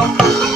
Thank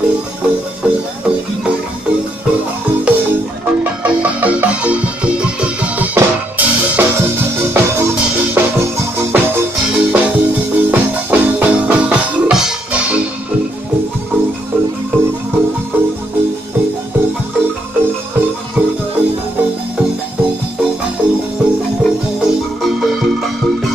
Música